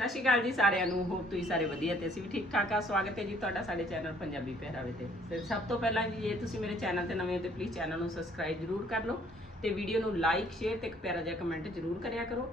ਸਤਿ ਸ਼੍ਰੀ ਅਕਾਲ ਜੀ ਸਾਰਿਆਂ ਨੂੰ ਹੋਪ ਤੁਸੀਂ ਸਾਰੇ ਵਧੀਆ ਤੇ ਅਸੀਂ ਵੀ ਠੀਕ ਠਾਕ ਆ। ਸਵਾਗਤ ਹੈ ਜੀ ਤੁਹਾਡਾ ਸਾਡੇ ਚੈਨਲ ਪੰਜਾਬੀ ਪਹਿਰਾਵੇ ਤੇ। ਤੇ ਸਭ ਤੋਂ ਪਹਿਲਾਂ ਜੀ ਜੇ ਤੁਸੀਂ ਮੇਰੇ ਚੈਨਲ ਤੇ ਨਵੇਂ ਹੋ ਤੇ ਪਲੀਜ਼ ਚੈਨਲ ਨੂੰ ਸਬਸਕ੍ਰਾਈਬ ਜਰੂਰ ਕਰ ਲਓ ਤੇ ਵੀਡੀਓ ਨੂੰ ਲਾਈਕ ਸ਼ੇਅਰ ਤੇ ਇੱਕ ਪਿਆਰਾ ਜਿਹਾ ਕਮੈਂਟ ਜਰੂਰ ਕਰਿਆ ਕਰੋ।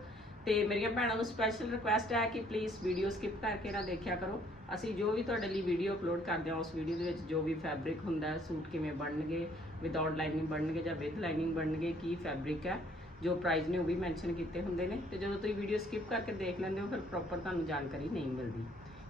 ਤੇ ਮੇਰੀਆਂ ਭੈਣਾਂ ਨੂੰ ਸਪੈਸ਼ਲ ਰਿਕੁਐਸਟ ਹੈ ਕਿ ਪਲੀਜ਼ ਵੀਡੀਓ ਸਕਿਪ ਕਰਕੇ ਨਾ ਦੇਖਿਆ ਕਰੋ। ਅਸੀਂ ਜੋ ਵੀ ਤੁਹਾਡੇ ਲਈ ਵੀਡੀਓ ਅਪਲੋਡ ਕਰਦੇ ਹਾਂ, ਉਸ ਵੀਡੀਓ ਦੇ ਵਿੱਚ ਜੋ ਵੀ ਫੈਬਰਿਕ ਹੁੰਦਾ, ਸੂਟ ਕਿਵੇਂ ਬਣਨਗੇ ਵਿਦਆਊਟ ਲਾਈਨਿੰਗ ਬਣਨਗੇ ਜਾਂ ਵਿਦ ਲਾਈਨਿੰਗ ਬਣਨਗੇ, ਕੀ ਫੈਬਰਿਕ ਹੈ। ਜੋ ਪ੍ਰਾਈਜ਼ ਨੇ ਉਹ ਵੀ ਮੈਂਸ਼ਨ ਕੀਤੇ ਹੁੰਦੇ ਨੇ ਤੇ ਜਦੋਂ ਤੁਸੀਂ ਵੀਡੀਓ ਸਕਿਪ ਕਰਕੇ ਦੇਖ ਲੈਂਦੇ ਹੋ, ਫਿਰ ਪ੍ਰੋਪਰ ਤੁਹਾਨੂੰ ਜਾਣਕਾਰੀ ਨਹੀਂ ਮਿਲਦੀ।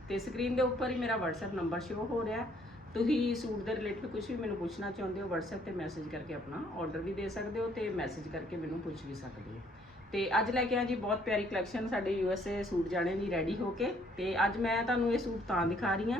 ਤੇ ਸਕਰੀਨ ਦੇ ਉੱਪਰ ਹੀ ਮੇਰਾ WhatsApp ਨੰਬਰ ਸ਼ੋ ਹੋ ਰਿਹਾ ਤੁਸੀਂ ਸੂਟ ਦੇ ਰਿਲੇਟਡ ਕੁਝ ਵੀ ਮੈਨੂੰ ਪੁੱਛਣਾ ਚਾਹੁੰਦੇ ਹੋ, WhatsApp ਤੇ ਮੈਸੇਜ ਕਰਕੇ ਆਪਣਾ ਆਰਡਰ ਵੀ ਦੇ ਸਕਦੇ ਹੋ ਤੇ ਮੈਸੇਜ ਕਰਕੇ ਮੈਨੂੰ ਪੁੱਛ ਵੀ ਸਕਦੇ ਹੋ। ਤੇ ਅੱਜ ਲੈ ਕੇ ਆਏ ਜੀ ਬਹੁਤ ਪਿਆਰੀ ਕਲੈਕਸ਼ਨ ਸਾਡੇ USA ਸੂਟ ਜਾਣੇ ਦੀ ਰੈਡੀ ਹੋ ਕੇ। ਤੇ ਅੱਜ ਮੈਂ ਤੁਹਾਨੂੰ ਇਹ ਸੂਟ ਤਾਂ ਦਿਖਾ ਰਹੀ ਹਾਂ,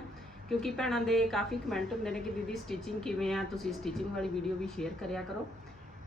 ਕਿਉਂਕਿ ਭੈਣਾਂ ਦੇ ਕਾਫੀ ਕਮੈਂਟ ਹੁੰਦੇ ਨੇ ਕਿ ਦੀਦੀ ਸਟਿਚਿੰਗ ਕਿਵੇਂ ਆ, ਤੁਸੀਂ ਸਟਿਚਿੰਗ ਵਾਲੀ ਵੀਡੀਓ ਵੀ ਸ਼ੇਅਰ ਕਰਿਆ ਕਰੋ।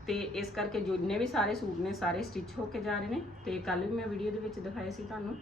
ਤੇ ਇਸ ਕਰਕੇ ਜਿੰਨੇ ਵੀ ਸਾਰੇ ਸੂਟ ਨੇ, ਸਾਰੇ ਸਟਿਚ ਹੋ ਕੇ ਜਾ ਰਹੇ ਨੇ। ਤੇ ਕੱਲ ਵੀ ਮੈਂ ਵੀਡੀਓ ਦੇ ਵਿੱਚ ਦਿਖਾਏ ਸੀ ਤੁਹਾਨੂੰ।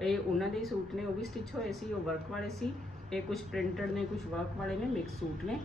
ਇਹ ਉਹਨਾਂ ਦੇ ਸੂਟ ਨੇ, ਉਹ ਵੀ ਸਟਿਚ ਹੋਏ ਸੀ, ਉਹ ਵਰਕ ਵਾਲੇ ਸੀ। ਇਹ ਕੁਝ ਪ੍ਰਿੰਟਡ ਨੇ ਕੁਝ ਵਰਕ ਵਾਲੇ ਨੇ ਮਿਕਸ ਸੂਟ ਨੇ।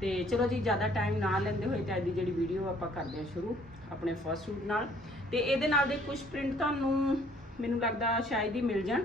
ਤੇ ਚਲੋ ਜੀ, ਜ਼ਿਆਦਾ ਟਾਈਮ ਨਾ ਲੈਂਦੇ ਹੋਏ ਤੇ ਅੱਜ ਦੀ ਜਿਹੜੀ ਵੀਡੀਓ ਆਪਾਂ ਕਰਦੇ ਹਾਂ ਸ਼ੁਰੂ, ਆਪਣੇ ਫਰਸਟ ਸੂਟ ਨਾਲ। ਤੇ ਇਹਦੇ ਨਾਲ ਦੇ ਕੁਝ ਪ੍ਰਿੰਟ ਤੁਹਾਨੂੰ ਮੈਨੂੰ ਲੱਗਦਾ ਸ਼ਾਇਦ ਹੀ ਮਿਲ ਜਾਣ।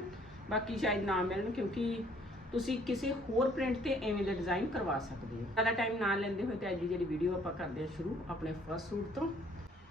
ਬਾਕੀ ਸ਼ਾਇਦ ਨਾ ਮਿਲਣ ਕਿਉਂਕਿ ਤੁਸੀਂ ਕਿਸੇ ਹੋਰ ਪ੍ਰਿੰਟ ਤੇ ਐਵੇਂ ਦਾ ਡਿਜ਼ਾਈਨ ਕਰਵਾ ਸਕਦੇ ਹੋ। ਜ਼ਿਆਦਾ ਟਾਈਮ ਨਾ ਲੈਂਦੇ ਹੋਏ ਤੇ ਅੱਜ ਦੀ ਜਿਹੜੀ ਵੀਡੀਓ ਆਪਾਂ ਕਰਦੇ ਹਾਂ ਸ਼ੁਰੂ, ਆਪਣੇ ਫਰਸਟ ਸੂਟ ਤੋਂ।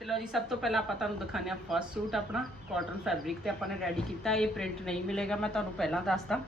ਤੇ ਲਓ ਜੀ, ਸਭ ਤੋਂ ਪਹਿਲਾਂ ਆਪਾਂ ਤੁਹਾਨੂੰ ਦਿਖਾਉਂਦੇ ਹਾਂ ਫਰਸਟ ਸੂਟ ਆਪਣਾ ਕਾਟਨ ਫੈਬਰਿਕ ਤੇ ਆਪਾਂ ਨੇ ਰੈਡੀ ਕੀਤਾ। ਇਹ ਪ੍ਰਿੰਟ ਨਹੀਂ ਮਿਲੇਗਾ, ਮੈਂ ਤੁਹਾਨੂੰ ਪਹਿਲਾਂ ਦੱਸਦਾ।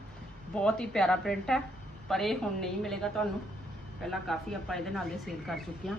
ਬਹੁਤ ਹੀ ਪਿਆਰਾ ਪ੍ਰਿੰਟ ਹੈ, ਪਰ ਇਹ ਹੁਣ ਨਹੀਂ ਮਿਲੇਗਾ ਤੁਹਾਨੂੰ। ਪਹਿਲਾਂ ਕਾਫੀ ਆਪਾਂ ਇਹਦੇ ਨਾਲ ਦੇ ਸੇਲ ਕਰ ਚੁੱਕੇ ਹਾਂ।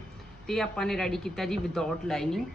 ਤੇ ਆਪਾਂ ਨੇ ਰੈਡੀ ਕੀਤਾ ਜੀ ਵਿਦਆਊਟ ਲਾਈਨਿੰਗ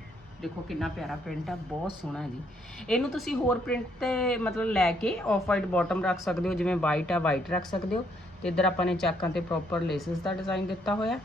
ਦੇਖੋ ਕਿੰਨਾ ਪਿਆਰਾ ਪ੍ਰਿੰਟ ਆ ਬਹੁਤ ਸੋਹਣਾ ਹੈ ਜੀ। ਇਹਨੂੰ ਤੁਸੀਂ ਹੋਰ ਪ੍ਰਿੰਟ ਤੇ ਮਤਲਬ ਲੈ ਕੇ ਆਫ ਵਾਈਟ ਬਾਟਮ ਰੱਖ ਸਕਦੇ ਹੋ ਜਿਵੇਂ ਵਾਈਟ ਆ ਵਾਈਟ ਰੱਖ ਸਕਦੇ ਹੋ। ਤੇ ਇੱਧਰ ਆਪਾਂ ਨੇ ਚਾਕਾਂ ਤੇ ਪ੍ਰੋਪਰ ਲੇਸਿਸ ਦਾ ਡਿਜ਼ਾਈਨ ਦਿੱਤਾ ਹੋਇਆ।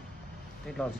ਤੇ ਲਓ ਜੀ।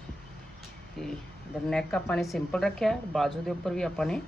ਤੇ ਇਧਰ ਨੈਕ ਆਪਾਂ ਨੇ ਸਿੰਪਲ ਰੱਖਿਆ ਹੈ, ਬਾਜੂ ਦੇ ਉੱਪਰ ਵੀ ਆਪਾਂ ਨੇ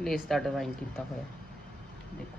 ਲੇਸ ਦਾ ਡਿਜ਼ਾਈਨ ਕੀਤਾ ਹੋਇਆ। ਦੇਖੋ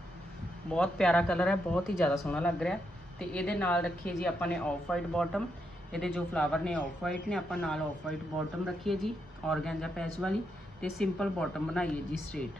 ਬਹੁਤ ਪਿਆਰਾ ਕਲਰ ਹੈ ਬਹੁਤ ਹੀ ਜ਼ਿਆਦਾ ਸੋਹਣਾ ਲੱਗ ਰਿਹਾ। ਤੇ ਇਹਦੇ ਨਾਲ ਰੱਖੀਏ ਜੀ ਆਪਾਂ ਨੇ ਆਫ ਵਾਈਟ ਬਾਟਮ ਇਹਦੇ ਜੋ ਫਲਾਵਰ ਨੇ ਆਫ ਵਾਈਟ ਨੇ, ਆਪਾਂ ਨਾਲ ਆਫ ਵਾਈਟ ਬਾਟਮ ਰੱਖੀਏ ਜੀ ਔਰਗੈਂਜਾ ਪੈਚ ਵਾਲੀ ਤੇ ਸਿੰਪਲ ਬਾਟਮ ਬਣਾਈਏ ਜੀ ਸਟ੍ਰੇਟ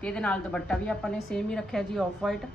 ਤੇ ਇਹਦੇ ਨਾਲ ਦੁਪੱਟਾ ਵੀ ਆਪਾਂ ਨੇ ਸੇਮ ਹੀ ਰੱਖਿਆ ਜੀ ਆਫ ਵਾਈਟ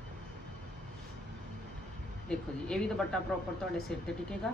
ਦੇਖੋ ਜੀ, ਇਹ ਵੀ ਦੁਪੱਟਾ ਪ੍ਰੋਪਰ ਤੁਹਾਡੇ ਸਿਰ ਤੇ ਟਿਕੇਗਾ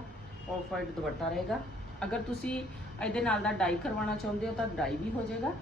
ਆਫ ਵਾਈਟ ਦੁਪੱਟਾ ਰਹੇਗਾ। ਅਗਰ ਤੁਸੀਂ ਇਹਦੇ ਨਾਲ ਦਾ ਡਾਈ ਕਰਵਾਉਣਾ ਚਾਹੁੰਦੇ ਹੋ ਤਾਂ ਡਾਈ ਵੀ ਹੋ ਜਾਏਗਾ।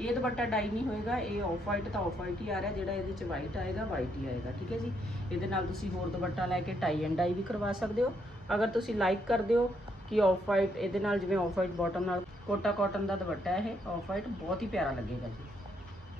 ਇਹ ਦੁਪੱਟਾ ਡਾਈ ਨਹੀਂ ਹੋਏਗਾ, ਇਹ ਆਫ ਵਾਈਟ ਤਾਂ ਆਫ ਵਾਈਟ ਹੀ ਆ ਰਿਹਾ, ਜਿਹੜਾ ਇਹਦੇ ਚ ਵਾਈਟ ਆਏਗਾ ਵਾਈਟ ਹੀ ਆਏਗਾ, ਠੀਕ ਹੈ ਜੀ? ਇਹਦੇ ਨਾਲ ਤੁਸੀਂ ਹੋਰ ਦੁਪੱਟਾ ਲੈ ਕੇ ਟਾਈ ਐਂਡ ਡਾਈ ਵੀ ਕਰਵਾ ਸਕਦੇ ਹੋ। ਅਗਰ ਤੁਸੀਂ ਲਾਈਕ ਕਰਦੇ ਹੋ ਕਿ ਆਫ ਵਾਈਟ ਇਹਦੇ ਨਾਲ ਜਿਵੇਂ ਆਫ ਵਾਈਟ ਬਾਟਮ ਨਾਲ ਕੋਟਾ ਕਾਟਨ ਦਾ ਦੁਪੱਟਾ ਇਹ ਆਫ ਵਾਈਟ ਬਹੁਤ ਹੀ ਪਿਆਰਾ ਲੱਗੇਗਾ ਜੀ।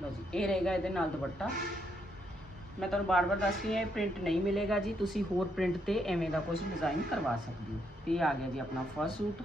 ਲਓ ਜੀ, ਇਹ ਰਹੇਗਾ ਇਹਦੇ ਨਾਲ ਦੁਪੱਟਾ। ਮੈਂ ਤੁਹਾਨੂੰ ਬਾਰ-ਬਾਰ ਦੱਸਦੀ ਹਾਂ, ਇਹ ਪ੍ਰਿੰਟ ਨਹੀਂ ਮਿਲੇਗਾ ਜੀ, ਤੁਸੀਂ ਹੋਰ ਪ੍ਰਿੰਟ ਤੇ ਐਵੇਂ ਦਾ ਕੁਝ ਡਿਜ਼ਾਈਨ ਕਰਵਾ ਸਕਦੇ ਹੋ। ਤੇ ਆ ਗਿਆ ਜੀ ਆਪਣਾ ਫਸਟ ਸੂਟ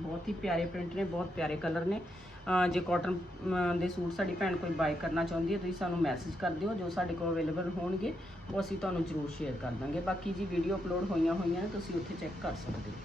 ਬਹੁਤ ਹੀ ਪਿਆਰੇ ਪ੍ਰਿੰਟ ਨੇ, ਬਹੁਤ ਪਿਆਰੇ ਕਲਰ ਨੇ। ਜੇ ਕਾਟਨ ਦੇ ਸੂਟ ਸਾਡੀ ਭੈਣ ਕੋਈ ਬਾਈ ਕਰਨਾ ਚਾਹੁੰਦੀ ਹੈ, ਤੁਸੀਂ ਸਾਨੂੰ ਮੈਸੇਜ ਕਰ ਦਿਓ, ਜੋ ਸਾਡੇ ਕੋਲ ਅਵੇਲੇਬਲ ਹੋਣਗੇ, ਉਹ ਅਸੀਂ ਤੁਹਾਨੂੰ ਜ਼ਰੂਰ ਸ਼ੇਅਰ ਕਰ ਦਾਂਗੇ। ਬਾਕੀ ਜੀ ਵੀਡੀਓ ਅਪਲੋਡ ਹੋਈਆਂ ਹੋਈਆਂ, ਤੁਸੀਂ ਉੱਥੇ ਚੈੱਕ ਕਰ ਸਕਦੇ ਹੋ।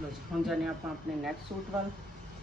ਲੋ ਜੀ, ਹੁਣ ਜਾਨੇ ਆਪਾਂ ਆਪਣੇ ਨੈਕਸਟ ਸੂਟ ਵੱਲ।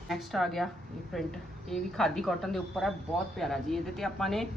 ਨੈਕਸਟ ਆ ਗਿਆ ਇਹ ਪ੍ਰਿੰਟ ਇਹ ਵੀ ਖਾਦੀ ਕਾਟਨ ਦੇ ਉੱਪਰ ਹੈ ਬਹੁਤ ਪਿਆਰਾ ਜੀ। ਇਹਦੇ ਤੇ ਆਪਾਂ ਨੇ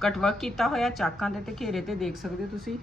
ਕਟਵਰਕ ਕੀਤਾ ਹੋਇਆ ਚਾਕਾਂ ਦੇ ਤੇ ਘੇਰੇ ਤੇ ਦੇਖ ਸਕਦੇ ਹੋ ਤੁਸੀਂ।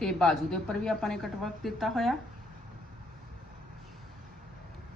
ਤੇ ਬਾਜੂ ਦੇ ਉੱਪਰ ਵੀ ਆਪਾਂ ਨੇ ਕਟਵਰਕ ਦਿੱਤਾ ਹੋਇਆ।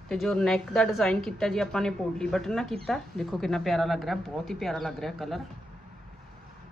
ਤੇ ਜੋ ਨੈਕ ਦਾ ਡਿਜ਼ਾਈਨ ਕੀਤਾ ਜੀ, ਆਪਾਂ ਨੇ ਪੋਟਲੀ ਬਟਨ ਨਾਲ ਕੀਤਾ। ਦੇਖੋ ਕਿੰਨਾ ਪਿਆਰਾ ਲੱਗ ਰਿਹਾ, ਬਹੁਤ ਹੀ ਪਿਆਰਾ ਲੱਗ ਰਿਹਾ ਕਲਰ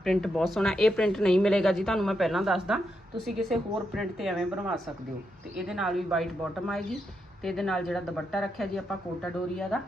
ਪ੍ਰਿੰਟ ਬਹੁਤ ਸੋਹਣਾ, ਇਹ ਪ੍ਰਿੰਟ ਨਹੀਂ ਮਿਲੇਗਾ ਜੀ, ਤੁਹਾਨੂੰ ਮੈਂ ਪਹਿਲਾਂ ਦੱਸਦਾ। ਤੁਸੀਂ ਕਿਸੇ ਹੋਰ ਪ੍ਰਿੰਟ ਤੇ ਐਵੇਂ ਬਣਵਾ ਸਕਦੇ ਹੋ। ਤੇ ਇਹਦੇ ਨਾਲ ਵੀ ਵਾਈਟ ਬਾਟਮ ਆਏਗੀ। ਤੇ ਇਹਦੇ ਨਾਲ ਜਿਹੜਾ ਦੁਪੱਟਾ ਰੱਖਿਆ ਜੀ, ਆਪਾਂ ਕੋਟਾ ਡੋਰੀਆ ਦਾ।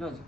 ਲਓ ਜੀ।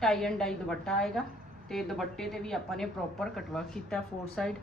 ਟਾਈ ਐਂਡ ਡਾਈ ਦੁਪੱਟਾ ਆਏਗਾ ਤੇ ਦੁਪੱਟੇ ਤੇ ਵੀ ਆਪਾਂ ਨੇ ਪ੍ਰੋਪਰ ਕਟਵਰਕ ਕੀਤਾ ਫੋਰ ਸਾਈਡ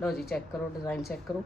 ਲਓ ਜੀ ਚੈੱਕ ਕਰੋ ਡਿਜ਼ਾਈਨ ਚੈੱਕ ਕਰੋ।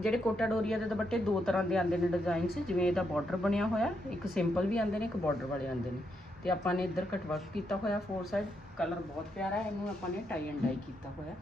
ਜਿਹੜੇ ਕੋਟਾ ਡੋਰੀਆ ਦੇ ਦੁਪੱਟੇ ਦੋ ਤਰ੍ਹਾਂ ਦੇ ਆਉਂਦੇ ਨੇ ਡਿਜ਼ਾਈਨ ਜਿਵੇਂ ਇਹਦਾ ਬਾਰਡਰ ਬਣਿਆ ਹੋਇਆ, ਇੱਕ ਸਿੰਪਲ ਵੀ ਆਉਂਦੇ ਨੇ, ਇੱਕ ਬਾਰਡਰ ਵਾਲੇ ਆਉਂਦੇ ਨੇ। ਤੇ ਆਪਾਂ ਨੇ ਇੱਧਰ ਕਟਵਰਕ ਕੀਤਾ ਹੋਇਆ ਫੋਰ ਸਾਈਡ ਕਲਰ ਬਹੁਤ ਪਿਆਰਾ ਹੈ, ਇਹਨੂੰ ਆਪਾਂ ਨੇ ਟਾਈ ਐਂਡ ਡਾਈ ਕੀਤਾ ਹੋਇਆ।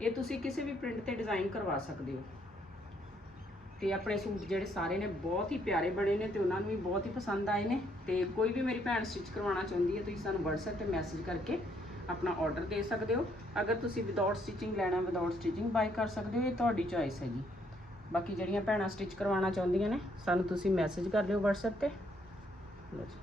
ਇਹ ਤੁਸੀਂ ਕਿਸੇ ਵੀ ਪ੍ਰਿੰਟ ਤੇ ਡਿਜ਼ਾਈਨ ਕਰਵਾ ਸਕਦੇ ਹੋ। ਤੇ ਆਪਣੇ ਸੂਟ ਜਿਹੜੇ ਸਾਰੇ ਨੇ ਬਹੁਤ ਹੀ ਪਿਆਰੇ ਬਣੇ ਨੇ ਤੇ ਉਹਨਾਂ ਨੂੰ ਵੀ ਬਹੁਤ ਹੀ ਪਸੰਦ ਆਏ ਨੇ। ਤੇ ਕੋਈ ਵੀ ਮੇਰੀ ਭੈਣ ਸਟਿਚ ਕਰਵਾਉਣਾ ਚਾਹੁੰਦੀ ਹੈ, ਤੁਸੀਂ ਸਾਨੂੰ WhatsApp ਤੇ ਮੈਸੇਜ ਕਰਕੇ ਆਪਣਾ ਆਰਡਰ ਦੇ ਸਕਦੇ ਹੋ। ਅਗਰ ਤੁਸੀਂ ਵਿਦਆਊਟ ਸਟਿਚਿੰਗ ਲੈਣਾ ਵਿਦਆਊਟ ਸਟਿਚਿੰਗ ਬਾਈ ਕਰ ਸਕਦੇ ਹੋ, ਇਹ ਤੁਹਾਡੀ ਚੋਇਸ ਹੈਗੀ। ਬਾਕੀ ਜਿਹੜੀਆਂ ਭੈਣਾਂ ਸਟਿਚ ਕਰਵਾਉਣਾ ਚਾਹੁੰਦੀਆਂ ਨੇ, ਸਾਨੂੰ ਤੁਸੀਂ ਮੈਸੇਜ ਕਰ ਲਿਓ WhatsApp ਤੇ। ਲਓ ਜੀ।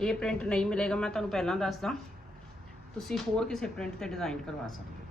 ਇਹ ਪ੍ਰਿੰਟ ਨਹੀਂ ਮਿਲੇਗਾ, ਮੈਂ ਤੁਹਾਨੂੰ ਪਹਿਲਾਂ ਦੱਸਦਾ। ਤੁਸੀਂ ਹੋਰ ਕਿਸੇ ਪ੍ਰਿੰਟ ਤੇ ਡਿਜ਼ਾਈਨ ਕਰਵਾ ਸਕਦੇ ਹੋ।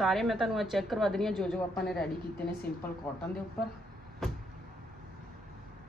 ਸਾਰੇ ਮੈਂ ਤੁਹਾਨੂੰ ਚੈੱਕ ਕਰਵਾ ਦਿੰਦੀ ਹਾਂ, ਜੋ ਜੋ ਆਪਾਂ ਨੇ ਰੈਡੀ ਕੀਤੇ ਨੇ ਸਿੰਪਲ ਕਾਟਨ ਦੇ ਉੱਪਰ।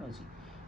ਲਓ ਜੀ,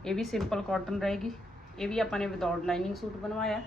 ਇਹ ਵੀ ਸਿੰਪਲ ਕਾਟਨ ਰਹੇਗੀ। ਇਹ ਵੀ ਆਪਾਂ ਨੇ ਵਿਦਆਊਟ ਲਾਈਨਿੰਗ ਸੂਟ ਬਣਵਾਇਆ।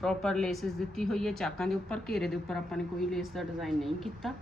ਪ੍ਰੋਪਰ ਲੇਸਿਸ ਦਿੱਤੀ ਹੋਈ ਹੈ। ਚਾਕਾਂ ਦੇ ਉੱਪਰ, ਘੇਰੇ ਦੇ ਉੱਪਰ ਆਪਾਂ ਨੇ ਕੋਈ ਲੇਸ ਦਾ ਡਿਜ਼ਾਈਨ ਨਹੀਂ ਕੀਤਾ।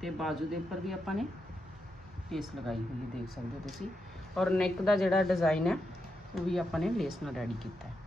ਤੇ ਬਾਜੂ ਦੇ ਉੱਪਰ ਵੀ ਆਪਾਂ ਨੇ ਲੇਸ ਲਗਾਈ ਹੋਈ ਹੈ, ਦੇਖ ਸਕਦੇ ਹੋ ਤੁਸੀਂ। ਔਰ ਨੈਕ ਦਾ ਜਿਹੜਾ ਡਿਜ਼ਾਈਨ ਹੈ, ਉਹ ਵੀ ਆਪਾਂ ਨੇ ਲੇਸ ਨਾਲ ਰੈਡੀ ਕੀਤਾ ਹੈ।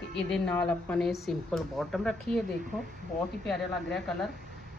ਤੇ ਇਹਦੇ ਨਾਲ ਆਪਾਂ ਨੇ ਸਿੰਪਲ ਬਾਟਮ ਰੱਖੀ ਹੈ, ਦੇਖੋ। ਬਹੁਤ ਹੀ ਪਿਆਰਾ ਲੱਗ ਰਿਹਾ ਕਲਰ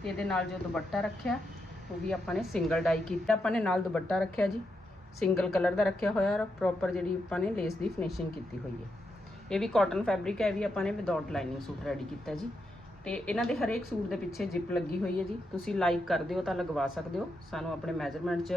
ਤੇ ਇਹਦੇ ਨਾਲ ਜੋ ਦੁਪੱਟਾ ਰੱਖਿਆ, ਉਹ ਵੀ ਆਪਾਂ ਨੇ ਸਿੰਗਲ ਡਾਈ ਕੀਤਾ। ਆਪਾਂ ਨੇ ਨਾਲ ਦੁਪੱਟਾ ਰੱਖਿਆ ਜੀ। ਸਿੰਗਲ ਕਲਰ ਦਾ ਰੱਖਿਆ ਹੋਇਆ ਔਰ ਪ੍ਰੋਪਰ ਜਿਹੜੀ ਆਪਾਂ ਨੇ ਲੇਸ ਦੀ ਫਿਨਿਸ਼ਿੰਗ ਕੀਤੀ ਹੋਈ ਹੈ। ਇਹ ਵੀ ਕਾਟਨ ਫੈਬਰਿਕ ਹੈ, ਇਹ ਵੀ ਆਪਾਂ ਨੇ ਵਿਦਆਊਟ ਲਾਈਨਿੰਗ ਸੂਟ ਰੈਡੀ ਕੀਤਾ ਜੀ। ਤੇ ਇਹਨਾਂ ਦੇ ਹਰੇਕ ਸੂਟ ਦੇ ਪਿੱਛੇ ਜਿਪ ਲੱਗੀ ਹੋਈ ਹੈ ਜੀ। ਤੁਸੀਂ ਲਾਈਕ ਕਰਦੇ ਹੋ ਤਾਂ ਲਗਵਾ ਸਕਦੇ ਹੋ। ਸਾਨੂੰ ਆਪਣੇ ਮੈਜ਼ਰਮੈਂਟ 'ਚ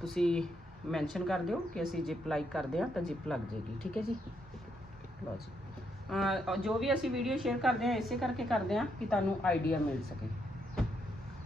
ਤੁਸੀਂ ਮੈਂਸ਼ਨ ਕਰ ਦਿਓ ਕਿ ਅਸੀਂ ਜਿਪ ਲਾਈਕ ਕਰਦੇ ਹਾਂ ਤਾਂ ਜਿਪ ਲੱਗ ਜਾਏਗੀ। ਠੀਕ ਹੈ ਜੀ? ਲਓ ਜੀ। ਜੋ ਵੀ ਅਸੀਂ ਵੀਡੀਓ ਸ਼ੇਅਰ ਕਰਦੇ ਹਾਂ, ਇਸੇ ਕਰਕੇ ਕਰਦੇ ਹਾਂ ਕਿ ਤੁਹਾਨੂੰ ਆਈਡੀਆ ਮਿਲ ਸਕੇ।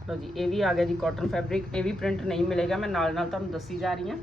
ਲਓ ਜੀ, ਇਹ ਵੀ ਆ ਗਿਆ ਜੀ ਕਾਟਨ ਫੈਬਰਿਕ ਇਹ ਵੀ ਪ੍ਰਿੰਟ ਨਹੀਂ ਮਿਲੇਗਾ, ਮੈਂ ਨਾਲ ਨਾਲ ਤੁਹਾਨੂੰ ਦੱਸੀ ਜਾ ਰਹੀ ਹਾਂ।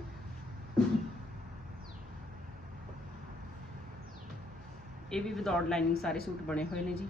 ਇਹ ਵੀ ਵਿਦਆਊਟ ਲਾਈਨਿੰਗ ਸਾਰੇ ਸੂਟ ਬਣੇ ਹੋਏ ਨੇ ਜੀ।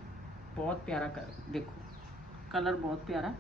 ਬਹੁਤ ਪਿਆਰਾ ਕ- ਦੇਖੋ ਕਲਰ ਬਹੁਤ ਪਿਆਰਾ।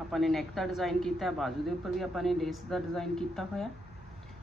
ਆਪਾਂ ਨੇ ਨੈਕ ਦਾ ਡਿਜ਼ਾਈਨ ਕੀਤਾ, ਬਾਜੂ ਦੇ ਉੱਪਰ ਵੀ ਆਪਾਂ ਨੇ ਲੇਸ ਦਾ ਡਿਜ਼ਾਈਨ ਕੀਤਾ ਹੋਇਆ।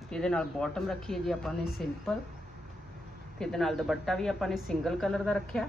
ਤੇ ਇਹਦੇ ਨਾਲ ਬਾਟਮ ਰੱਖੀ ਹੈ ਜੀ ਆਪਾਂ ਨੇ ਸਿੰਪਲ ਇਹਦੇ ਨਾਲ ਦੁਪੱਟਾ ਵੀ ਆਪਾਂ ਨੇ ਸਿੰਗਲ ਕਲਰ ਦਾ ਰੱਖਿਆ।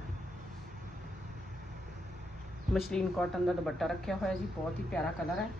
ਮਸ਼ਲੀਨ ਕਾਟਨ ਦਾ ਦੁਪੱਟਾ ਰੱਖਿਆ ਹੋਇਆ ਜੀ, ਬਹੁਤ ਹੀ ਪਿਆਰਾ ਕਲਰ ਹੈ।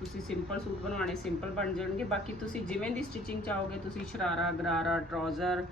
ਤੁਸੀਂ ਸਿੰਪਲ ਸੂਟ ਬਣਵਾਣੇ ਸਿੰਪਲ ਬਣ ਜਾਣਗੇ। ਬਾਕੀ ਤੁਸੀਂ ਜਿਵੇਂ ਦੀ ਸਟਿਚਿੰਗ ਚਾਹੋਗੇ, ਤੁਸੀਂ ਸ਼ਰਾਰਾ, ਗਰਾਰਾ ਟਰਾਊਜ਼ਰ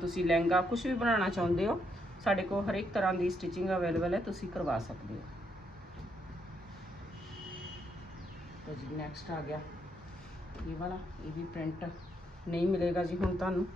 ਤੁਸੀਂ ਲਹਿੰਗਾ ਕੁਝ ਵੀ ਬਣਾਉਣਾ ਚਾਹੁੰਦੇ ਹੋ, ਸਾਡੇ ਕੋਲ ਹਰ ਇੱਕ ਤਰ੍ਹਾਂ ਦੀ ਸਟਿਚਿੰਗ ਅਵੇਲੇਬਲ ਹੈ, ਤੁਸੀਂ ਕਰਵਾ ਸਕਦੇ ਹੋ। ਤਾਂ ਜੀ ਨੈਕਸਟ ਆ ਗਿਆ। ਇਹ ਵਾਲਾ, ਇਹ ਵੀ ਪ੍ਰਿੰਟ ਨਹੀਂ ਮਿਲੇਗਾ ਜੀ ਹੁਣ ਤੁਹਾਨੂੰ।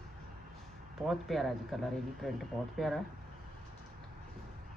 ਬਹੁਤ ਪਿਆਰਾ ਜੀ ਕਲਰ ਇਹ ਵੀ ਪ੍ਰਿੰਟ ਬਹੁਤ ਪਿਆਰਾ।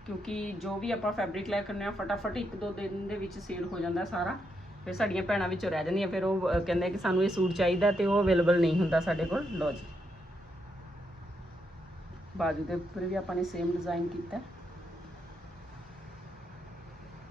ਕਿਉਂਕਿ ਜੋ ਵੀ ਆਪਾਂ ਫੈਬਰਿਕ ਲੈ ਕਰਨੇ ਆ ਫਟਾਫਟ ਇੱਕ ਦੋ ਦਿਨ ਦੇ ਵਿੱਚ ਸੇਲ ਹੋ ਜਾਂਦਾ ਸਾਰਾ। ਫਿਰ ਸਾਡੀਆਂ ਭੈਣਾਂ ਵਿੱਚੋਂ ਰਹਿ ਜਾਂਦੀਆਂ, ਫਿਰ ਉਹ ਕਹਿੰਦੇ ਕਿ ਸਾਨੂੰ ਇਹ ਸੂਟ ਚਾਹੀਦਾ ਤੇ ਉਹ ਅਵੇਲੇਬਲ ਨਹੀਂ ਹੁੰਦਾ ਸਾਡੇ ਕੋਲ। ਲਓ ਜੀ। ਬਾਜੂ ਦੇ ਉੱਪਰ ਵੀ ਆਪਾਂ ਨੇ ਸੇਮ ਡਿਜ਼ਾਈਨ ਕੀਤਾ। ਹੈ।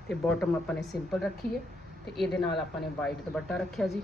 ਤੇ ਬਾਟਮ ਆਪਾਂ ਨੇ ਸਿੰਪਲ ਰੱਖੀ ਹੈ। ਤੇ ਇਹਦੇ ਨਾਲ ਆਪਾਂ ਨੇ ਵਾਈਟ ਦੁਪੱਟਾ ਰੱਖਿਆ ਜੀ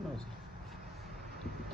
ਲਓ ਜੀ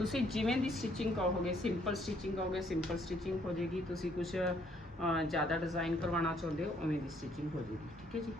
ਤੁਸੀਂ ਜਿਵੇਂ ਦੀ ਸਟਿਚਿੰਗ ਕਹੋਗੇ ਸਿੰਪਲ ਸਟਿਚਿੰਗ ਕਹੋਗੇ ਸਿੰਪਲ ਸਟਿਚਿੰਗ ਹੋ ਜਾਏਗੀ ਤੁਸੀਂ ਕੁਝ ਜ਼ਿਆਦਾ ਡਿਜ਼ਾਈਨ ਕਰਵਾਉਣਾ ਚਾਹੁੰਦੇ ਹੋ ਉਵੇਂ ਦੀ ਸਟਿਚਿੰਗ ਹੋ ਜਾਏਗੀ ਠੀਕ ਹੈ ਜੀ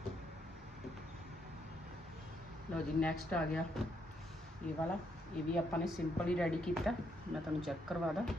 ਲਓ ਜੀ ਨੈਕਸਟ ਆ ਗਿਆ ਇਹ ਵਾਲਾ ਇਹ ਵੀ ਆਪਾਂ ਨੇ ਸਿੰਪਲ ਹੀ ਰੈਡੀ ਕੀਤਾ ਮੈਂ ਤੁਹਾਨੂੰ ਚੈੱਕ ਕਰਵਾ ਦਾਂ ਲਓ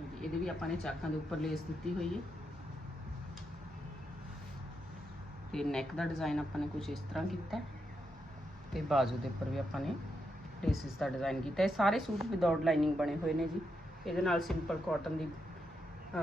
ਜੀ, ਇਹਦੇ ਵੀ ਆਪਾਂ ਨੇ ਚਾਕਾਂ ਦੇ ਉੱਪਰ ਲੇਸ ਦਿੱਤੀ ਹੋਈ ਹੈ ਤੇ ਨੈਕ ਦਾ ਡਿਜ਼ਾਈਨ ਆਪਾਂ ਨੇ ਕੁਝ ਇਸ ਤਰ੍ਹਾਂ ਕੀਤਾ ਹੈ ਤੇ ਬਾਜ਼ੂ ਦੇ ਉੱਪਰ ਵੀ ਆਪਾਂ ਨੇ ਲੇਸਿਸ ਦਾ ਡਿਜ਼ਾਈਨ ਕੀਤਾ। ਇਹ ਸਾਰੇ ਸੂਟ ਵਿਦਆਊਟ ਲਾਈਨਿੰਗ ਬਣੇ ਹੋਏ ਨੇ ਜੀ। ਇਹਦੇ ਨਾਲ ਸਿੰਪਲ ਕਾਟਨ ਦੀ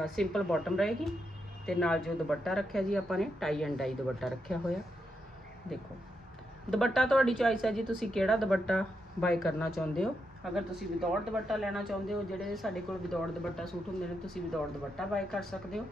ਸਿੰਪਲ ਬਾਟਮ ਰਹੇਗੀ ਤੇ ਨਾਲ ਜੋ ਦੁਪੱਟਾ ਰੱਖਿਆ ਜੀ ਆਪਾਂ ਨੇ ਟਾਈ ਐਂਡ ਡਾਈ ਦੁਪੱਟਾ ਰੱਖਿਆ ਹੋਇਆ। ਦੇਖੋ, ਦੁਪੱਟਾ ਤੁਹਾਡੀ ਚੋਇਸ ਹੈ ਜੀ। ਤੁਸੀਂ ਕਿਹੜਾ ਦੁਪੱਟਾ ਬਾਈ ਕਰਨਾ ਚਾਹੁੰਦੇ ਹੋ? ਅਗਰ ਤੁਸੀਂ ਵਿਦਆਊਟ ਦੁਪੱਟਾ ਲੈਣਾ ਚਾਹੁੰਦੇ ਹੋ, ਜਿਹੜੇ ਸਾਡੇ ਕੋਲ ਵਿਦਆਊਟ ਦੁਪੱਟਾ ਸੂਟ ਹੁੰਦੇ ਨੇ, ਤੁਸੀਂ ਵਿਦਆਊਟ ਦੁਪੱਟਾ ਬਾਈ ਕਰ ਸਕਦੇ ਹੋ।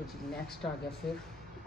ਤੇ ਜੀ ਨੈਕਸਟ ਆ ਗਿਆ ਫਿਰ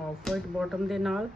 ਆਫ ਵਾਈਟ ਬਾਟਮ ਦੇ ਨਾਲ।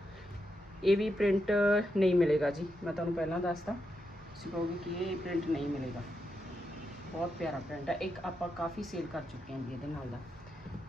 ਇਹ ਵੀ ਪ੍ਰਿੰਟ ਨਹੀਂ ਮਿਲੇਗਾ ਜੀ, ਮੈਂ ਤੁਹਾਨੂੰ ਪਹਿਲਾਂ ਦੱਸਦਾ ਤੁਸੀਂ ਕਹੋਗੇ ਕਿ ਇਹ ਪ੍ਰਿੰਟ ਨਹੀਂ ਮਿਲੇਗਾ। ਬਹੁਤ ਪਿਆਰਾ ਪ੍ਰਿੰਟ ਹੈ ਇੱਕ ਆਪਾਂ ਕਾਫੀ ਸੇਲ ਕਰ ਚੁੱਕੇ ਹਾਂ ਜੀ ਇਹਦੇ ਨਾਲ ਦਾ।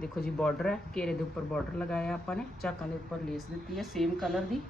ਦੇਖੋ ਜੀ ਬਾਰਡਰ ਹੈ, ਘੇਰੇ ਦੇ ਉੱਪਰ ਬਾਰਡਰ ਲਗਾਇਆ ਆਪਾਂ ਨੇ ਚਾਕਾਂ ਦੇ ਉੱਪਰ ਲੇਸ ਦਿੱਤੀ ਹੈ ਸੇਮ ਕਲਰ ਦੀ।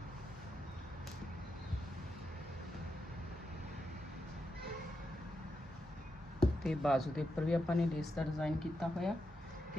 ਤੇ ਬਾਜ਼ੂ ਦੇ ਉੱਪਰ ਵੀ ਆਪਾਂ ਨੇ ਲੇਸ ਦਾ ਡਿਜ਼ਾਈਨ ਕੀਤਾ ਹੋਇਆ।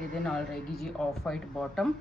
ਇਹਦੇ ਨਾਲ ਰਹੇਗੀ ਜੀ off white bottom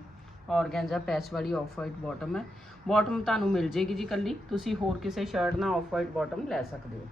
organza patch ਵਾਲੀ ਆਫ ਵਾਈਟ ਬਾਟਮ ਹੈ। ਬਾਟਮ ਤੁਹਾਨੂੰ ਮਿਲ ਜੇਗੀ ਜੀ ਕੱਲੀ ਤੁਸੀਂ ਹੋਰ ਕਿਸੇ ਸ਼ਰਟ ਨਾਲ ਆਫ ਵਾਈਟ ਬਾਟਮ ਲੈ ਸਕਦੇ ਹੋ।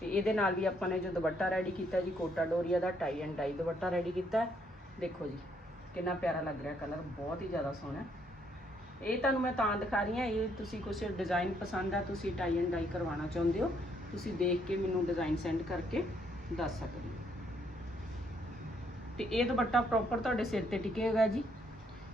ਤੇ ਇਹਦੇ ਨਾਲ ਵੀ ਆਪਾਂ ਨੇ ਜੋ ਦੁਪੱਟਾ ਰੈਡੀ ਕੀਤਾ ਜੀ, ਕੋਟਾ ਡੋਰੀਆ ਦਾ ਟਾਈ ਐਂਡ ਡਾਈ ਦੁਪੱਟਾ ਰੈਡੀ ਕੀਤਾ ਦੇਖੋ ਜੀ, ਕਿੰਨਾ ਪਿਆਰਾ ਲੱਗ ਰਿਹਾ ਕਲਰ ਬਹੁਤ ਹੀ ਜ਼ਿਆਦਾ ਸੋਹਣਾ ਇਹ ਤੁਹਾਨੂੰ ਮੈਂ ਤਾਂ ਦਿਖਾ ਰਹੀ ਹਾਂ, ਇਹ ਤੁਸੀਂ ਕੁਝ ਡਿਜ਼ਾਈਨ ਪਸੰਦ ਆ, ਤੁਸੀਂ ਟਾਈ ਐਂਡ ਡਾਈ ਕਰਵਾਉਣਾ ਚਾਹੁੰਦੇ ਹੋ। ਤੁਸੀਂ ਦੇਖ ਕੇ ਮੈਨੂੰ ਡਿਜ਼ਾਈਨ ਸੈਂਡ ਕਰਕੇ ਦੱਸ ਸਕਦੇ ਹੋ। ਤੇ ਇਹ ਦੁਪੱਟਾ ਪ੍ਰੋਪਰ ਤੁਹਾਡੇ ਸਿਰ ਤੇ ਟਿਕੇਗਾ ਜੀ।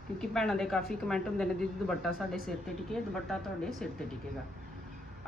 ਕਿਉਂਕਿ ਭੈਣਾਂ ਦੇ ਕਾਫੀ ਕਮੈਂਟ ਹੁੰਦੇ ਨੇ, ਦੀਦੀ, ਦੁਪੱਟਾ ਸਾਡੇ ਸਿਰ ਤੇ ਟਿਕੇ ਦੁਪੱਟਾ ਤੁਹਾਡੇ ਸਿਰ ਤੇ ਟਿਕੇਗਾ।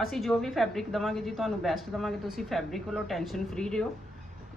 ਅਸੀਂ ਜੋ ਵੀ ਫੈਬਰਿਕ ਦਵਾਂਗੇ ਜੀ, ਤੁਹਾਨੂੰ ਬੈਸਟ ਦਵਾਂਗੇ। ਤੁਸੀਂ ਫੈਬਰਿਕ ਵੱਲੋਂ ਟੈਨਸ਼ਨ ਫ੍ਰੀ ਰਹੋ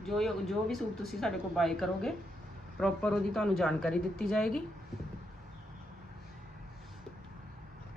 ਜੋ ਜੋ ਵੀ ਸੂਟ ਤੁਸੀਂ ਸਾਡੇ ਕੋਲ ਬਾਏ ਕਰੋਗੇ ਪ੍ਰੋਪਰ ਉਹਦੀ ਤੁਹਾਨੂੰ ਜਾਣਕਾਰੀ ਦਿੱਤੀ ਜਾਏਗੀ।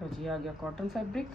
ਲਓ ਜੀ, ਆ ਗਿਆ ਕਾਟਨ ਫੈਬਰਿਕ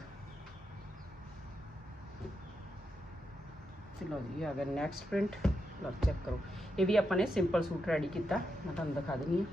ਚਲੋ ਜੀ, ਆ ਗਿਆ ਨੈਕਸਟ ਪ੍ਰਿੰਟ ਲਓ ਚੈੱਕ ਕਰੋ। ਇਹ ਵੀ ਆਪਾਂ ਨੇ ਸਿੰਪਲ ਸੂਟ ਰੈਡੀ ਕੀਤਾ। ਮੈਂ ਤੁਹਾਨੂੰ ਦਿਖਾ ਦਿੰਦੀ ਹਾਂ।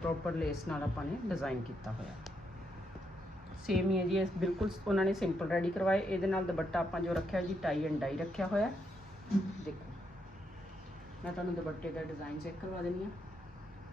ਪ੍ਰੋਪਰ ਲੇਸ ਨਾਲ ਆਪਾਂ ਨੇ ਡਿਜ਼ਾਈਨ ਕੀਤਾ ਹੋਇਆ। ਸੇਮ ਹੀ ਹੈ ਜੀ, ਇਹ ਬਿਲਕੁਲ ਉਹਨਾਂ ਨੇ ਸਿੰਪਲ ਰੈਡੀ ਕਰਵਾਏ। ਇਹਦੇ ਨਾਲ ਦੁਪੱਟਾ ਆਪਾਂ ਜੋ ਰੱਖਿਆ ਜੀ ਟਾਈ ਐਂਡ ਡਾਈ ਰੱਖਿਆ ਹੋਇਆ। ਦੇਖੋ। ਮੈਂ ਤੁਹਾਨੂੰ ਦੁਪੱਟੇ ਦਾ ਡਿਜ਼ਾਈਨ ਚੈੱਕ ਕਰਵਾ ਦਿੰਦੀ ਹਾਂ।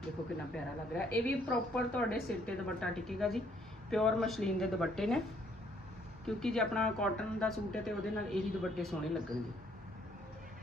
ਦੇਖੋ ਕਿੰਨਾ ਪਿਆਰਾ ਲੱਗ ਰਿਹਾ। ਇਹ ਵੀ ਪ੍ਰੋਪਰ ਤੁਹਾਡੇ ਸਿਰ ਤੇ ਦੁਪੱਟਾ ਟਿਕੇਗਾ ਜੀ। ਪਿਓਰ ਮਸ਼ਲੀਨ ਦੇ ਦੁਪੱਟੇ ਨੇ। ਕਿਉਂਕਿ ਜੇ ਆਪਣਾ ਕਾਟਨ ਦਾ ਸੂਟ ਹੈ ਤੇ ਉਹਦੇ ਨਾਲ ਇਹੀ ਦੁਪੱਟੇ ਸੋਹਣੇ ਲੱਗਣਗੇ।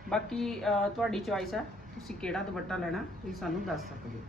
ਬਾਕੀ ਤੁਹਾਡੀ ਚੁਆਇਸ ਹੈ। ਤੁਸੀਂ ਕਿਹੜਾ ਦੁਪੱਟਾ ਲੈਣਾ, ਤੁਸੀਂ ਸਾਨੂੰ ਦੱਸ ਸਕਦੇ ਹੋ।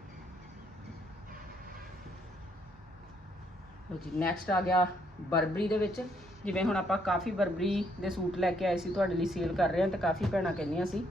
ਲਓ ਜੀ ਨੈਕਸਟ ਆ ਗਿਆ ਬਰਬਰੀ ਦੇ ਵਿੱਚ। ਜਿਵੇਂ ਹੁਣ ਆਪਾਂ ਕਾਫੀ ਬਰਬਰੀ ਦੇ ਸੂਟ ਲੈ ਕੇ ਆਏ ਸੀ, ਤੁਹਾਡੇ ਲਈ ਸੇਲ ਕਰ ਰਹੇ ਹਾਂ ਤੇ ਕਾਫੀ ਭੈਣਾਂ ਕਹਿੰਦੀਆਂ ਸੀ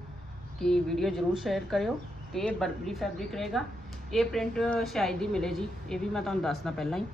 ਕਿ ਵੀਡੀਓ ਜਰੂਰ ਸ਼ੇਅਰ ਕਰਿਓ ਤੇ ਇਹ ਬਰਬਰੀ ਫੈਬਰਿਕ ਰਹੇਗਾ। ਇਹ ਪ੍ਰਿੰਟ ਸ਼ਾਇਦ ਹੀ ਮਿਲੇ ਜੀ, ਇਹ ਵੀ ਮੈਂ ਤੁਹਾਨੂੰ ਦੱਸਦਾ ਪਹਿਲਾਂ ਹੀ।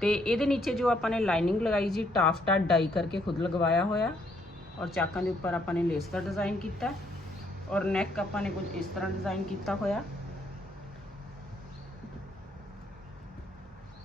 ਤੇ ਇਹਦੇ ਨੀਚੇ ਜੋ ਆਪਾਂ ਨੇ ਲਾਈਨਿੰਗ ਲਗਾਈ ਜੀ, ਟਾਫਟਾ ਡਾਈ ਕਰਕੇ ਖੁਦ ਲਗਵਾਇਆ ਹੋਇਆ। ਔਰ ਚਾਕਾਂ ਦੇ ਉੱਪਰ ਆਪਾਂ ਨੇ ਲੇਸ ਦਾ ਡਿਜ਼ਾਈਨ ਕੀਤਾ। ਔਰ ਨੈਕ ਆਪਾਂ ਨੇ ਕੁਝ ਇਸ ਤਰ੍ਹਾਂ ਡਿਜ਼ਾਈਨ ਕੀਤਾ ਹੋਇਆ।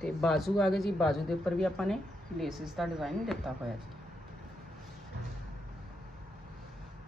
ਤੇ ਬਾਜ਼ੂ ਆ ਗਏ ਜੀ, ਬਾਜ਼ੂ ਦੇ ਉੱਪਰ ਵੀ ਆਪਾਂ ਨੇ ਲੇਸਿਸ ਦਾ ਡਿਜ਼ਾਈਨ ਦਿੱਤਾ ਹੋਇਆ ਜੀ।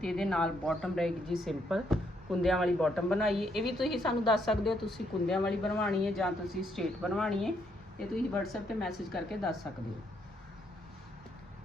ਤੇ ਇਹਦੇ ਨਾਲ ਬਾਟਮ ਰਹੇਗੀ ਜੀ ਸਿੰਪਲ ਕੁੰਦਿਆਂ ਵਾਲੀ ਬਾਟਮ ਬਣਾਈਏ ਇਹ ਵੀ ਤੁਸੀਂ ਸਾਨੂੰ ਦੱਸ ਸਕਦੇ ਹੋ, ਤੁਸੀਂ ਕੁੰਦਿਆਂ ਵਾਲੀ ਬਣਵਾਣੀ ਹੈ ਜਾਂ ਤੁਸੀਂ ਸਟ੍ਰੇਟ ਬਣਵਾਣੀ ਹੈ ਇਹ ਤੁਸੀਂ WhatsApp ਤੇ ਮੈਸੇਜ ਕਰਕੇ ਦੱਸ ਸਕਦੇ ਹੋ।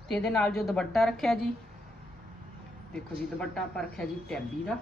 ਤੇ ਇਹਦੇ ਨਾਲ ਜੋ ਦੁਪੱਟਾ ਰੱਖਿਆ ਜੀ, ਦੇਖੋ ਜੀ ਦੁਪੱਟਾ ਆਪਾਂ ਰੱਖਿਆ ਜੀ ਟੈਬੀ ਦਾ,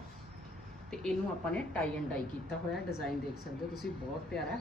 ਤੇ ਇਹਨੂੰ ਆਪਾਂ ਨੇ ਟਾਈ ਐਂਡ ਡਾਈ ਕੀਤਾ ਹੋਇਆ ਡਿਜ਼ਾਈਨ ਦੇਖ ਸਕਦੇ ਹੋ ਤੁਸੀਂ, ਬਹੁਤ ਪਿਆਰਾ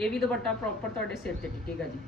ਇਹ ਵੀ ਦੁਪੱਟਾ ਪ੍ਰੋਪਰ ਤੁਹਾਡੇ ਸਿਰ ਤੇ ਟਿਕੇਗਾ ਜੀ।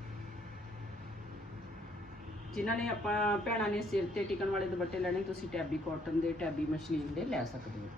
ਜਿਨ੍ਹਾਂ ਨੇ ਆਪਾਂ, ਭੈਣਾਂ ਨੇ ਸਿਰ ਤੇ ਟਿਕਣ ਵਾਲੇ ਦੁਪੱਟੇ ਲੈਣੇ, ਤੁਸੀਂ ਟੈਬੀ ਕਾਟਨ ਦੇ, ਟੈਬੀ ਮਸ਼ੀਨ ਦੇ ਲੈ ਸਕਦੇ ਹੋ।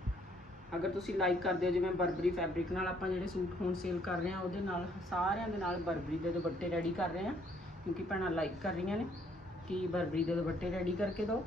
ਅਗਰ ਤੁਸੀਂ ਲਾਈਕ ਕਰਦੇ ਹੋ, ਜਿਵੇਂ ਬਰਬਰੀ ਫੈਬਰਿਕ ਨਾਲ ਆਪਾਂ ਜਿਹੜੇ ਸੂਟ ਹੁਣ ਸੇਲ ਕਰ ਰਹੇ ਹਾਂ, ਉਹਦੇ ਨਾਲ ਸਾਰਿਆਂ ਦੇ ਨਾਲ ਬਰਬਰੀ ਦੇ ਦੁਪੱਟੇ ਰੈਡੀ ਕਰ ਰਹੇ ਹਾਂ। ਕਿਉਂਕਿ ਭੈਣਾਂ ਲਾਈਕ ਕਰ ਰਹੀਆਂ ਨੇ ਕਿ ਬਰਬਰੀ ਦੇ ਦੁਪੱਟੇ ਰੈਡੀ ਕਰਕੇ ਦਿਓ।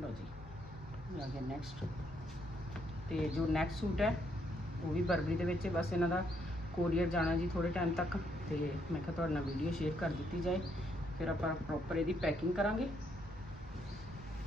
ਲਓ ਜੀ, ਆ ਗਿਆ ਨੈਕਸਟ ਤੇ ਜੋ ਨੈਕਸਟ ਸੂਟ ਹੈ, ਉਹ ਵੀ ਬਰਬਰੀ ਦੇ ਵਿੱਚ ਬਸ ਇਹਨਾਂ ਦਾ ਕੋਰੀਅਰ ਜਾਣਾ ਜੀ ਥੋੜੇ ਟਾਈਮ ਤੱਕ। ਤੇ ਮੈਂ ਕਿਹਾ ਤੁਹਾਡੇ ਨਾਲ ਵੀਡੀਓ ਸ਼ੇਅਰ ਕਰ ਦਿੱਤੀ ਜਾਏ। ਫਿਰ ਆਪਾਂ ਪ੍ਰੋਪਰ ਇਹਦੀ ਪੈਕਿੰਗ ਕਰਾਂਗੇ।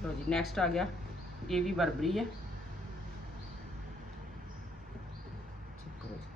ਲਓ ਜੀ ਨੈਕਸਟ ਆ ਗਿਆ। ਇਹ ਵੀ ਬਰਬਰੀ ਹੈ ਚੈੱਕ ਕਰੋ ਜੀ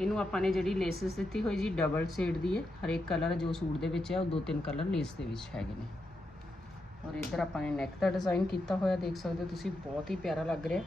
ਇਹਨੂੰ ਆਪਾਂ ਨੇ ਜਿਹੜੀ ਲੇਸਿਸ ਦਿੱਤੀ ਹੋਈ ਜੀ ਡਬਲ ਸ਼ੇਡ ਦੀ ਹੈ। ਹਰੇਕ ਕਲਰ ਜੋ ਸੂਟ ਦੇ ਵਿੱਚ ਹੈ, ਉਹ ਦੋ ਤਿੰਨ ਕਲਰ ਲੇਸ ਦੇ ਵਿੱਚ ਹੈਗੇ ਨੇ। ਔਰ ਇੱਧਰ ਆਪਾਂ ਨੇ ਨੈਕ ਦਾ ਡਿਜ਼ਾਈਨ ਕੀਤਾ ਹੋਇਆ, ਦੇਖ ਸਕਦੇ ਹੋ ਤੁਸੀਂ, ਬਹੁਤ ਹੀ ਪਿਆਰਾ ਲੱਗ ਰਿਹਾ।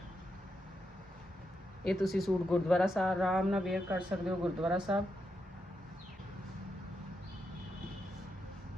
ਇਹ ਤੁਸੀਂ ਸੂਟ ਗੁਰਦੁਆਰਾ ਸਾਹਿਬ ਆਰਾਮ ਨਾਲ ਵੇਅਰ ਕਰ ਸਕਦੇ ਹੋ, ਗੁਰਦੁਆਰਾ ਸਾਹਿਬ।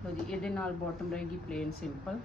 ਲੋ ਜੀ, ਇਹਦੇ ਨਾਲ ਬਾਟਮ ਰਹੇਗੀ ਪਲੇਨ ਸਿੰਪਲ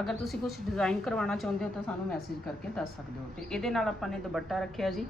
ਅਗਰ ਤੁਸੀਂ ਕੁਝ ਡਿਜ਼ਾਈਨ ਕਰਵਾਉਣਾ ਚਾਹੁੰਦੇ ਹੋ ਤਾਂ ਸਾਨੂੰ ਮੈਸੇਜ ਕਰਕੇ ਦੱਸ ਸਕਦੇ ਹੋ। ਤੇ ਇਹਦੇ ਨਾਲ ਆਪਾਂ ਨੇ ਦੁਪੱਟਾ ਰੱਖਿਆ ਜੀ।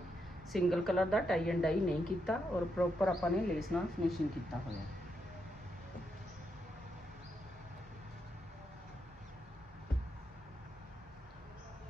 ਸਿੰਗਲ ਕਲਰ ਦਾ ਟਾਈ ਐਂਡ ਡਾਈ ਨਹੀਂ ਕੀਤਾ ਔਰ ਪ੍ਰੋਪਰ ਆਪਾਂ ਨੇ ਲੇਸ ਨਾਲ ਫਿਨਿਸ਼ਿੰਗ ਕੀਤਾ ਹੋਇਆ।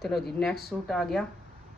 ਚਲੋ ਜੀ ਨੈਕਸਟ ਸੂਟ ਆ ਗਿਆ।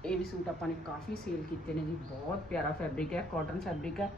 ਇਹ ਵੀ ਸੂਟ ਆਪਾਂ ਨੇ ਕਾਫੀ ਸੇਲ ਕੀਤੇ ਨੇ ਜੀ। ਬਹੁਤ ਪਿਆਰਾ ਫੈਬਰਿਕ ਹੈ ਕਾਟਨ ਫੈਬਰਿਕ ਹੈ।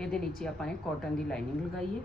ਇਹਦੇ ਨੀਚੇ ਆਪਾਂ ਨੇ ਕਾਟਨ ਦੀ ਲਾਈਨਿੰਗ ਲਗਾਈ ਹੈ।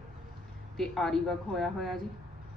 ਤੇ ਆਰੀ ਵਰਕ ਹੋਇਆ ਹੋਇਆ ਜੀ।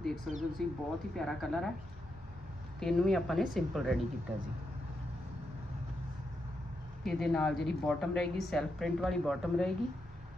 ਦੇਖ ਸਕਦੇ ਹੋ ਤੁਸੀਂ, ਬਹੁਤ ਹੀ ਪਿਆਰਾ ਕਲਰ ਹੈ। ਤੇ ਇਹਨੂੰ ਵੀ ਆਪਾਂ ਨੇ ਸਿੰਪਲ ਰੈਡੀ ਕੀਤਾ ਜੀ। ਇਹਦੇ ਨਾਲ ਜਿਹੜੀ ਬਾਟਮ ਰਹੇਗੀ ਸੈਲਫ ਪ੍ਰਿੰਟ ਵਾਲੀ ਬਾਟਮ ਰਹੇਗੀ।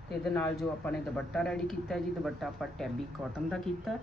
ਤੇ ਇਹਦੇ ਨਾਲ ਜੋ ਆਪਾਂ ਨੇ ਦੁਪੱਟਾ ਰੈਡੀ ਕੀਤਾ ਜੀ, ਦੁਪੱਟਾ ਆਪਾਂ ਟੈਬੀ ਕਾਟਨ ਦਾ ਕੀਤਾ।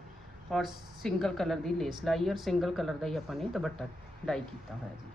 ਔਰ ਸਿੰਗਲ ਕਲਰ ਦੀ ਲੇਸ ਲਾਈ, ਔਰ ਸਿੰਗਲ ਕਲਰ ਦਾ ਹੀ ਆਪਾਂ ਨੇ ਦੁਪੱਟਾ ਡਾਈ ਕੀਤਾ ਹੋਇਆ ਜੀ।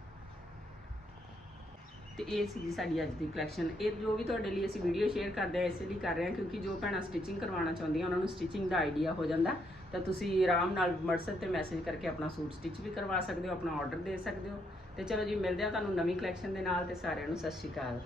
ਤੇ ਇਹ ਸੀ ਸਾਡੀ ਅੱਜ ਦੀ ਕਲੈਕਸ਼ਨ ਇਹ ਜੋ ਵੀ ਤੁਹਾਡੇ ਲਈ ਅਸੀਂ ਵੀਡੀਓ ਸ਼ੇਅਰ ਕਰਦੇ ਆ, ਇਸੇ ਲਈ ਕਰ ਰਹੇ ਹਾਂ ਕਿਉਂਕਿ ਜੋ ਭੈਣਾਂ ਸਟਿਚਿੰਗ ਕਰਵਾਉਣਾ ਚਾਹੁੰਦੀਆਂ, ਉਹਨਾਂ ਨੂੰ ਸਟਿਚਿੰਗ ਦਾ ਆਈਡੀਆ ਹੋ ਜਾਂਦਾ। ਤਾਂ ਤੁਸੀਂ ਆਰਾਮ ਨਾਲ WhatsApp ਤੇ ਮੈਸੇਜ ਕਰਕੇ ਆਪਣਾ ਸੂਟ ਸਟਿਚ ਵੀ ਕਰਵਾ ਸਕਦੇ ਹੋ, ਆਪਣਾ ਆਰਡਰ ਦੇ ਸਕਦੇ ਹੋ। ਤੇ ਚਲੋ ਜੀ, ਮਿਲਦੇ ਆ ਤੁਹਾਨੂੰ ਨਵੀਂ ਕਲੈਕਸ਼ਨ ਦੇ ਨਾਲ ਤੇ ਸਾਰਿਆਂ ਨੂੰ ਸਤਿ ਸ਼੍ਰੀ ਅਕਾਲ।